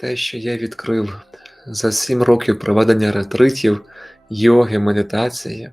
Те, що я відкрив за сім років проведення ретритів, йоги, медитації,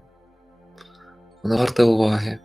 воно варте уваги.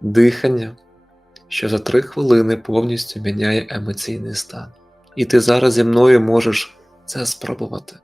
Дихання, що за три хвилини повністю міняє емоційний стан. І ти зараз зі мною можеш це спробувати.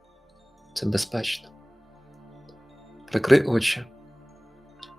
Це безпечно. Прикрий очі.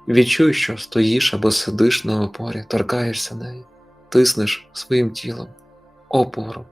Відчуй, що стоїш або сидиш на опорі, торкаєшся неї, тиснеш своїм тілом, опору.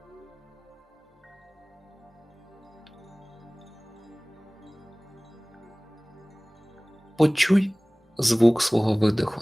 Почуй звук свого видиху.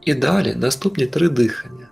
І далі наступні три дихання.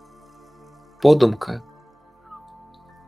Подумка.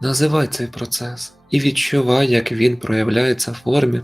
Називай цей процес і відчувай, як він проявляється в формі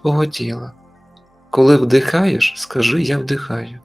твого тіла. Коли вдихаєш, скажи Я вдихаю.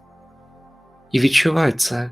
І відчувай це.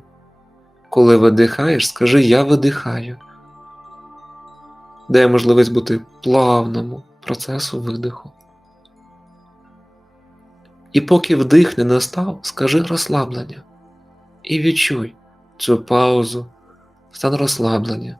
Коли видихаєш, скажи Я видихаю. Дай можливість бути плавному процесу видиху. І поки вдих не настав, скажи розслаблення. І відчуй цю паузу, стан розслаблення.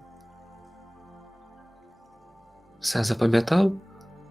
Все запам'ятав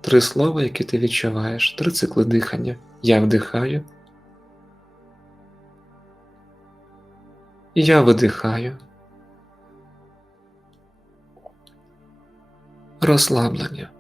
три слова, які ти відчуваєш, три цикли дихання. Я вдихаю. Я видихаю. Розслаблення.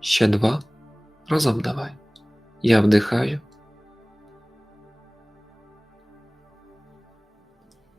Ще два. Разом давай. Я вдихаю.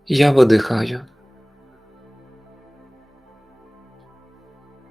Я видихаю.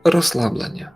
Розслаблення.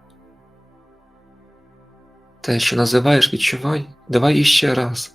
Те, що називаєш, відчувай, давай іще раз.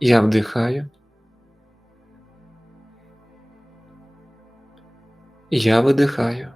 Я вдихаю. Я видихаю.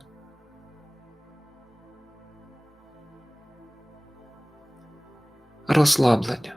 Розслаблення.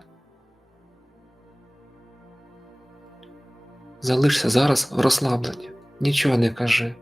Залишся зараз в розслабленні, нічого не кажи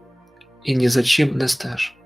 і ні за чим не стеж.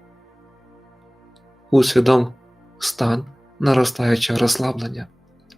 Усвідом стан наростаючого розслаблення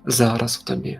зараз в тобі.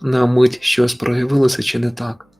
На мить щось проявилося чи не так.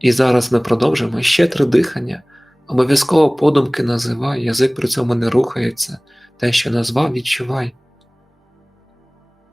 І зараз ми продовжимо ще три дихання. Обов'язково подумки називай, язик при цьому не рухається, те, що назвав, відчувай.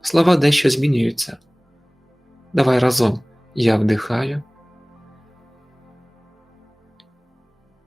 Слова дещо змінюються. Давай разом. Я вдихаю.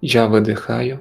Я видихаю.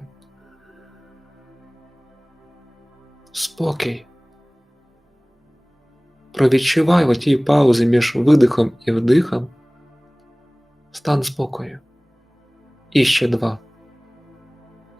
Спокій. Провідчувай в тій паузі між видихом і вдихом стан спокою. І ще два.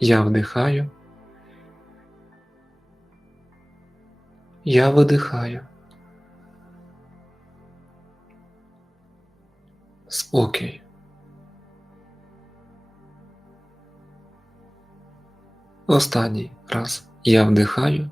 Я вдихаю. Я видихаю. Спокій. Останній раз я вдихаю.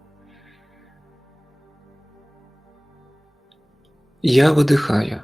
Я видихаю.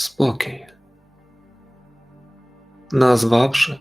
Спокій. Назвавши,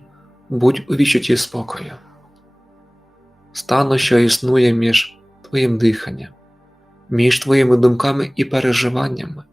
будь у відчутті спокою, стану, що існує між твоїм диханням, між твоїми думками і переживаннями.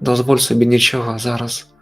Дозволь собі нічого зараз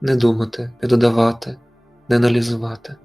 не думати, не додавати, не аналізувати.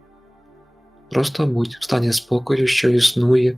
Просто будь в стані спокою, що існує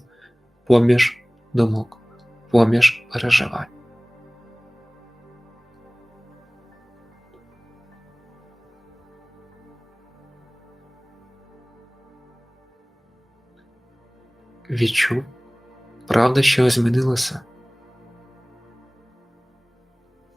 поміж думок, поміж переживань. Відчув, правда, що змінилося.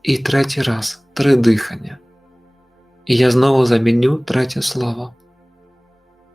І третій раз три дихання. І я знову заміню третє слово.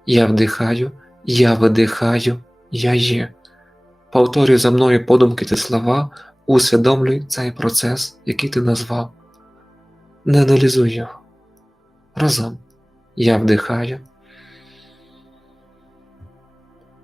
Я вдихаю, я видихаю, я є. Повторюй за мною подумки ці слова, усвідомлюй цей процес, який ти назвав. Не аналізуй його. Разом я вдихаю.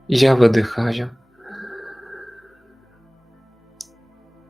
Я видихаю.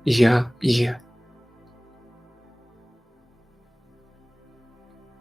Я є.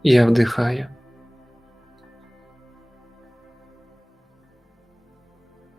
Я вдихаю.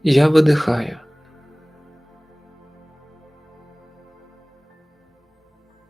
Я видихаю.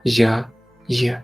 Я є.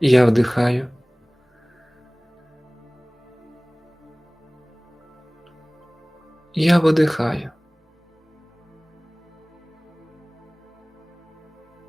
Я вдихаю. Я видихаю.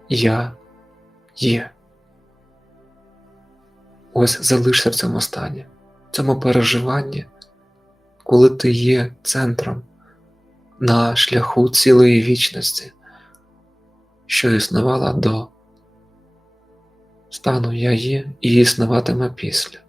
Я є. Ось залишся в цьому стані, в цьому переживанні, коли ти є центром на шляху цілої вічності, що існувала до стану я є і існуватиме після.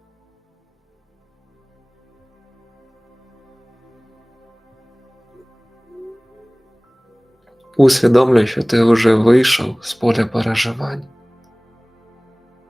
Усвідомлюй, що ти вже вийшов з поля переживань,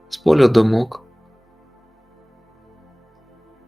з поля думок.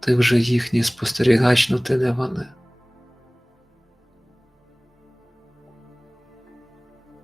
Ти вже їхній спостерігач, но ти не вони.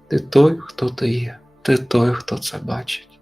Ти той, хто ти є, ти той, хто це бачить.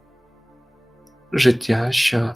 Життя, що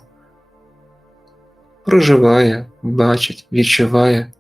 проживає, бачить, відчуває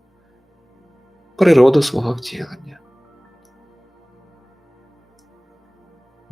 природу свого втілення.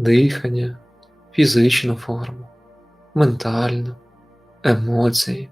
Дихання, фізичну форму, ментальну, емоції,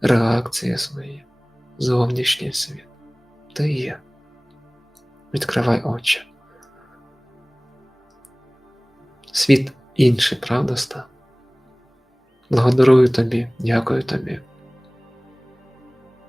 реакції свої, зовнішній світ. Ти є. Відкривай очі. Світ інший, правда став? Благодарую тобі, дякую тобі.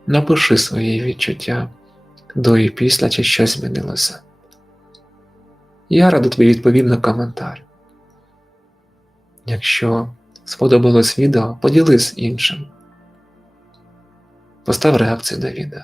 Напиши свої відчуття до і після, чи щось змінилося. Я радий тобі відповім на коментар. Якщо сподобалось відео, поділись іншим. Постав реакцію до відео.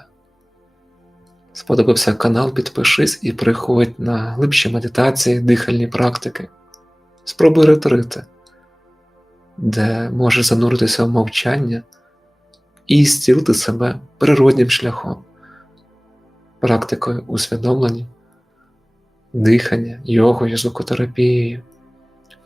Сподобався канал, підпишись і приходь на глибші медитації, дихальні практики. Спробуй ретрити, де можеш зануритися в мовчання і зцілити себе природнім шляхом, практикою усвідомлення, дихання, йогою, звукотерапією,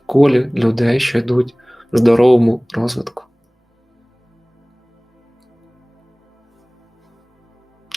колі людей, що йдуть в здоровому розвитку.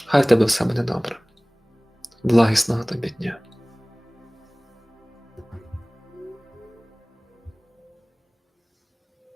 Хай в тебе все буде добре. Благісного тобі дня!